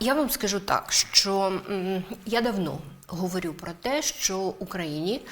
Я вам скажу так, що я давно говорю про те, що Україні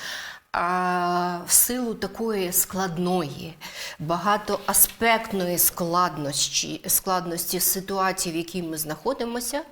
в силу такої складної, багатоаспектної складності, складності ситуації, в якій ми знаходимося,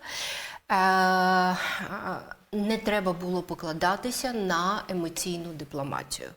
не треба було покладатися на емоційну дипломатію.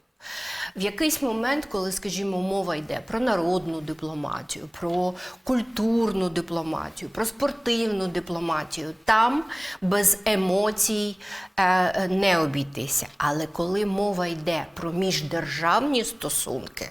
В якийсь момент, коли, скажімо, мова йде про народну дипломатію, про культурну дипломатію, про спортивну дипломатію, там без емоцій е, не обійтися. Але коли мова йде про міждержавні стосунки,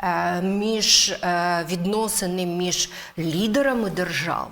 е, між е, відносини між лідерами держав.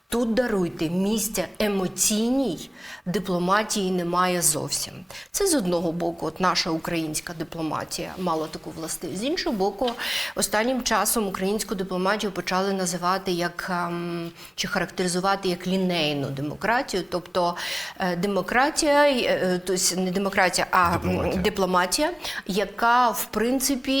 Тут даруйте місця емоційній дипломатії немає зовсім. Це з одного боку, от наша українська дипломатія мала таку властивість. З іншого боку, останнім часом українську дипломатію почали називати як ем, чи характеризувати як лінейну демократію, тобто е, демократія, тобто не демократія, а Дипломатія. дипломатія, яка в принципі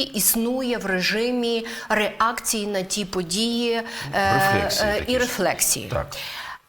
існує в режимі реакції на ті події е, Рефлексії е, і рефлексії. Так.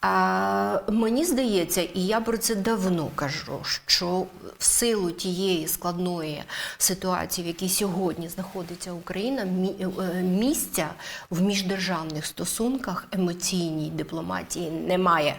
А, мені здається, і я про це давно кажу, що в силу тієї складної ситуації, в якій сьогодні знаходиться Україна, е, місця в міждержавних стосунках емоційній дипломатії немає.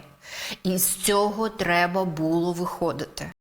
І з цього треба було виходити.